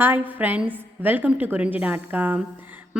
Hi friends welcome to Kurinji dot com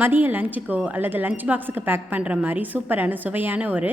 மதிய லஞ்சுக்கோ அல்லது லஞ்ச் பாக்ஸுக்கு பேக் பண்ணுற மாதிரி சூப்பரான சுவையான ஒரு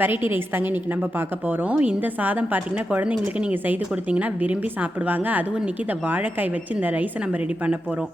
வெரைட்டி ரைஸ் தாங்க இன்றைக்கி நம்ம பார்க்க போகிறோம் இந்த சாதம் பார்த்திங்கன்னா குழந்தைங்களுக்கு நீங்கள் செய்து கொடுத்தீங்கன்னா விரும்பி சாப்பிடுவாங்க. அதுவும் இன்றைக்கி இந்த வாழைக்காய் வச்சு இந்த ரைஸை நம்ம ரெடி பண்ண போகிறோம்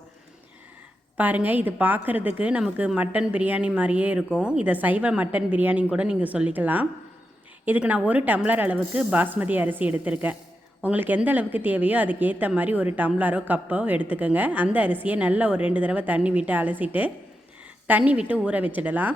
பாருங்கள் இது பார்க்குறதுக்கு நமக்கு மட்டன் பிரியாணி மாதிரியே இருக்கும். இதை சைவ மட்டன் பிரியாணின்னு கூட நீங்கள் சொல்லிக்கலாம். இதுக்கு நான் ஒரு டம்ளர் அளவுக்கு பாஸ்மதி அரிசி எடுத்திருக்கேன். உங்களுக்கு எந்த அளவுக்கு தேவையோ அதுக்கு ஏற்ற மாதிரி ஒரு டம்ளரோ கப்போ எடுத்துக்கோங்க. அந்த அரிசியை நல்லா ஒரு ரெண்டு தடவை தண்ணி விட்டு அலசிட்டு தண்ணி விட்டு ஊற வச்சிடலாம்.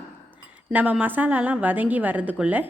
நம்ம மசாலாலாம் வதங்கி வர்றதுக்குள்ளே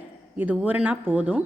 இது ஊறினா போதும்.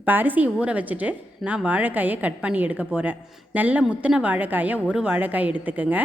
இப்போ அரிசியை ஊற வச்சுட்டு நான் வாழைக்காயை கட் பண்ணி எடுக்க போகிறேன் நல்ல முத்தின வாழைக்காயை ஒரு வாழைக்காய் எடுத்துக்கோங்க.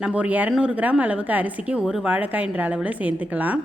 நம்ம ஒரு இரநூறு கிராம் அளவுக்கு அரிசிக்கு ஒரு வாழைக்காய்ன்ற அளவில் சேர்த்துக்கலாம்.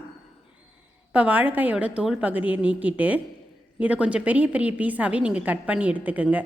இப்போ வாழைக்காயோட தோல் பகுதியை நீக்கிட்டு இதை கொஞ்சம் பெரிய பெரிய பீஸாகவே நீங்கள் கட் பண்ணி எடுத்துக்கோங்க.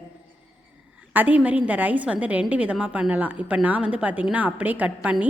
அதே மாதிரி இந்த ரைஸ் வந்து ரெண்டு விதமாக பண்ணலாம். இப்போ நான் வந்து பார்த்திங்கன்னா அப்படியே கட் பண்ணி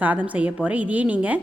சாதம் செய்ய போகிறேன் இதையே நீங்கள்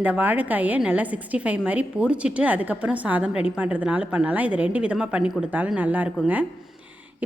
இந்த வாழைக்காயை நல்லா சிக்ஸ்டி ஃபைவ் மாதிரி பொரிச்சிட்டு அதுக்கப்புறம் சாதம் ரெடி பண்ணுறதுனால பண்ணலாம். இது ரெண்டு விதமாக பண்ணி கொடுத்தாலும் நல்லா இருக்குங்க.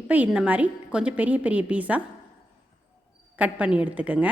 இப்போ இந்த மாதிரி கொஞ்சம் பெரிய பெரிய பீஸாக கட் பண்ணி எடுத்துக்கோங்க.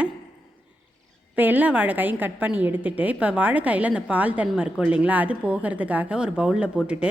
இப்போ எல்லா வாழைக்காயும் கட் பண்ணி எடுத்துகிட்டு இப்போ வாழைக்காயில் அந்த பால் தன்மை இருக்கும் இல்லைங்களா? அது போகிறதுக்காக ஒரு பவுலில் போட்டுட்டு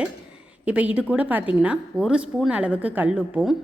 இப்போ இது கூட பார்த்திங்கன்னா ஒரு ஸ்பூன் அளவுக்கு கல்லுப்பும்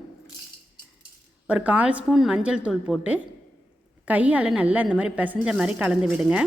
ஒரு கால் ஸ்பூன் மஞ்சள் தூள் போட்டு கையால் நல்லா இந்த மாதிரி பிசைஞ்ச மாதிரி கலந்து விடுங்க.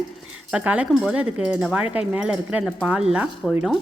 இப்போ கலக்கும்போது அதுக்கு இந்த வாழைக்காய் மேலே இருக்கிற அந்த பால்லாம் போயிடும்.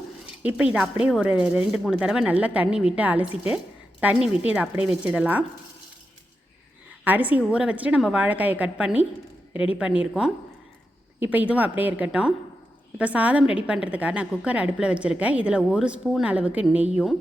இப்போ இதை அப்படியே ஒரு ரெண்டு மூணு தடவை நல்லா தண்ணி விட்டு அலசிட்டு தண்ணி விட்டு இதை அப்படியே வச்சிடலாம். அரிசி ஊற வச்சுட்டு நம்ம வாழைக்காயை கட் பண்ணி ரெடி பண்ணியிருக்கோம். இப்போ இதுவும் அப்படியே இருக்கட்டும். இப்போ சாதம் ரெடி பண்ணுறதுக்காக நான் குக்கர் அடுப்பில் வச்சுருக்கேன். இதில் ஒரு ஸ்பூன் அளவுக்கு நெய்யும்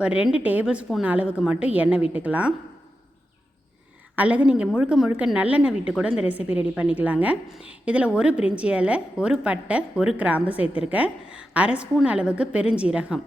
ஒரு ரெண்டு டேபிள் ஸ்பூன் அளவுக்கு மட்டும் எண்ணெய் விட்டுக்கலாம். அல்லது நீங்கள் முழுக்க முழுக்க நல்லெண்ணெய் விட்டு கூட இந்த ரெசிபி ரெடி பண்ணிக்கலாங்க. இதில் ஒரு பிரிஞ்சி இலை ஒரு பட்டை ஒரு கிராம்பு சேர்த்துருக்கேன். அரை ஸ்பூன் அளவுக்கு பெருஞ்சீரகம்.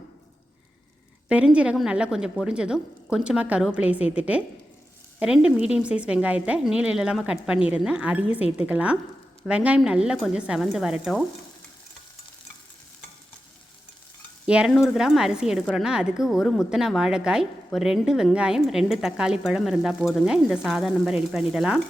பெருஞ்சீரகம் நல்லா கொஞ்சம் பொரிஞ்சதும் கொஞ்சமாக கருவேப்பிலையை சேர்த்துட்டு ரெண்டு மீடியம் சைஸ் வெங்காயத்தை நீளம் இல்லாமல் கட் பண்ணியிருந்தேன். அதையும் சேர்த்துக்கலாம். வெங்காயம் நல்லா கொஞ்சம் செவந்து வரட்டும். இரநூறு கிராம் அரிசி எடுக்கிறோன்னா அதுக்கு ஒரு முத்தனை வாழைக்காய் ஒரு ரெண்டு வெங்காயம் ரெண்டு தக்காளி பழம் இருந்தால் போதுங்க. இந்த சாதா நம்ம ரெடி பண்ணிடலாம்.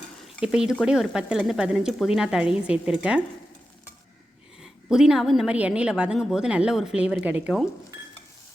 இப்போ இது கூட ஒரு பத்துலேருந்து பதினஞ்சு புதினா தழையும் சேர்த்துருக்கேன். புதினாவும் இந்த மாதிரி எண்ணெயில் வதங்கும் போது நல்ல ஒரு ஃப்ளேவர் கிடைக்கும்.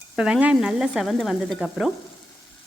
இப்போ வெங்காயம் நல்லா செவந்து வந்ததுக்கப்புறம்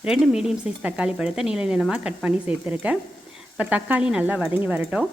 ரெண்டு மீடியம் சைஸ் தக்காளி பழத்தை நீள நீளமாக கட் பண்ணி சேர்த்துருக்கேன். இப்போ தக்காளி நல்லா வதங்கி வரட்டும்.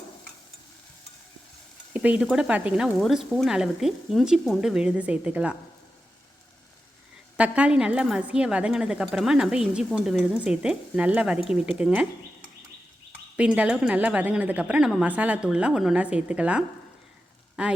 இப்போ இது கூட பார்த்திங்கன்னா ஒரு ஸ்பூன் அளவுக்கு இஞ்சி பூண்டு விழுது சேர்த்துக்கலாம். தக்காளி நல்லா மசிய வதங்கினதுக்கப்புறமா நம்ம இஞ்சி பூண்டு விழுதும் சேர்த்து நல்லா வதக்கி விட்டுக்குங்க. இப்போ இந்த அளவுக்கு நல்லா வதங்கினதுக்கப்புறம் நம்ம மசாலா தூள்லாம் ஒன்று ஒன்றா சேர்த்துக்கலாம்.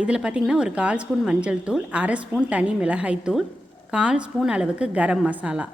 இதில் பார்த்திங்கன்னா ஒரு கால் ஸ்பூன் மஞ்சள் தூள் அரை ஸ்பூன் தனி மிளகாய் தூள் கால் ஸ்பூன் அளவுக்கு கரம் மசாலா.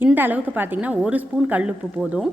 இந்த அளவுக்கு பார்த்திங்கன்னா ஒரு ஸ்பூன் கல்லுப்பு போதும்.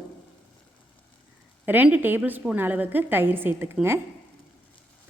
ரெண்டு டேபிள் ஸ்பூன் அளவுக்கு தயிர் சேர்த்துக்குங்க.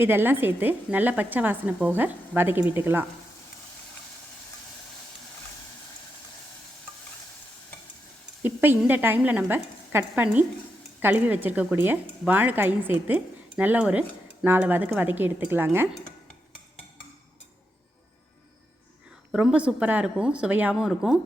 இதெல்லாம் சேர்த்து நல்ல பச்சை வாசனை போக வதக்கி விட்டுக்கலாம். இப்போ இந்த டைமில் நம்ம கட் பண்ணி கழுவி வச்சுருக்கக்கூடிய வாழைக்காயும் சேர்த்து நல்ல ஒரு நாலு வதக்கு வதக்கி எடுத்துக்கலாங்க. ரொம்ப சூப்பராக இருக்கும் சுவையாகவும் இருக்கும்.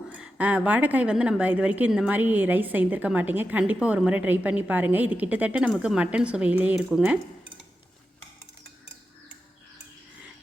வாழைக்காய் வந்து நம்ம இது வரைக்கும் இந்த மாதிரி ரைஸ் செய்திருக்க மாட்டேங்க. கண்டிப்பாக ஒரு முறை ட்ரை பண்ணி பாருங்கள் இது கிட்டத்தட்ட நமக்கு மட்டன் சுவையிலே இருக்குங்க.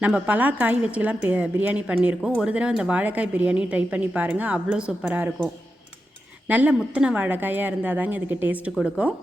நம்ம பலாக்காய் வச்சுக்கலாம் பிரியாணி பண்ணியிருக்கோம். ஒரு தடவை அந்த வாழைக்காய் பிரியாணி ட்ரை பண்ணி பாருங்கள் அவ்வளோ சூப்பராக இருக்கும். நல்ல முத்தின வாழைக்காயாக இருந்தால் தாங்க இதுக்கு டேஸ்ட்டு கொடுக்கும்.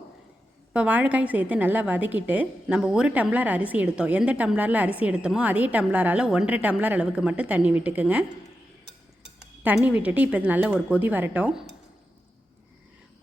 இப்போ வாழைக்காய் சேர்த்து நல்லா வதக்கிட்டு நம்ம ஒரு டம்ளர் அரிசி எடுத்தோம். எந்த டம்ளரில் அரிசி எடுத்தோமோ அதே டம்ளரால் ஒன்றரை டம்ளர் அளவுக்கு மட்டும் தண்ணி விட்டுக்குங்க. தண்ணி விட்டுட்டு இப்போ இது நல்ல ஒரு கொதி வரட்டும்.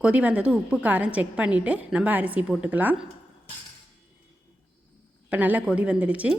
கொதி வந்ததும் உப்பு காரம் செக் பண்ணிவிட்டு நம்ம அரிசி போட்டுக்கலாம். இப்போ நல்லா கொதி வந்துடுச்சு.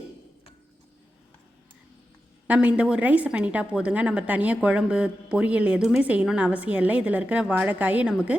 நம்ம இந்த ஒரு ரைஸை பண்ணிட்டா போதுங்க. நம்ம தனியாக குழம்பு பொரியல் எதுவுமே செய்யணும்னு அவசியம் இல்லை. இதில் இருக்கிற வாழைக்காயே நமக்கு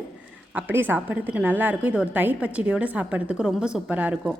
அப்படியே சாப்பிட்றதுக்கு நல்லாயிருக்கும் இது ஒரு தயிர் பச்சடியோடு சாப்பிட்றதுக்கு ரொம்ப சூப்பராக இருக்கும்.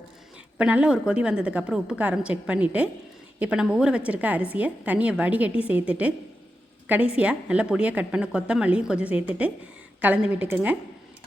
இப்போ நல்ல ஒரு கொதி வந்ததுக்கப்புறம் உப்பு காரம் செக் பண்ணிவிட்டு இப்போ நம்ம ஊற வச்சுருக்க அரிசியை தண்ணியை வடிகட்டி சேர்த்துட்டு கடைசியாக நல்லா பொடியாக கட் பண்ண கொத்தமல்லியும் கொஞ்சம் சேர்த்துட்டு கலந்து விட்டுக்குங்க.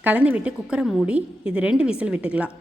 கலந்து விட்டு குக்கரை மூடி இது ரெண்டு விசில் விட்டுக்கலாம்.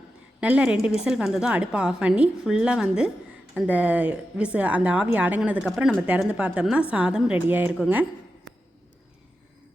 நல்லா ரெண்டு விசில் வந்ததும் அடுப்பை ஆஃப் பண்ணி ஃபுல்லாக வந்து அந்த விசு அந்த ஆவி அடங்கினதுக்கப்புறம் நம்ம திறந்து பார்த்தோம்னா சாதம் ரெடியாக இருக்குங்க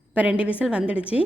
இப்போ ரெண்டு விசில் வந்துடுச்சு.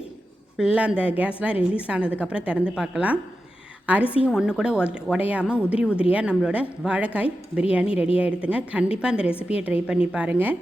ஃபுல்லாக அந்த கேஸ்லாம் ரிலீஸ் ஆனதுக்கப்புறம் திறந்து பார்க்கலாம். அரிசியும் ஒன்று கூட உடையாமல் உதிரி உதிரியாக நம்மளோட வாழைக்காய் பிரியாணி ரெடி ஆகிடுதுங்க கண்டிப்பாக அந்த ரெசிபியை ட்ரை பண்ணி பாருங்கள்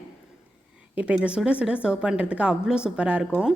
இப்போ இதை சுட சுட சர்வ் பண்ணுறதுக்கு அவ்வளோ சூப்பராக இருக்கும்.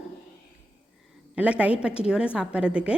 நல்லா தயிர் பச்சடியோடு சாப்பிட்றதுக்கு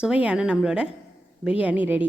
சுவையான நம்மளோட பிரியாணி ரெடி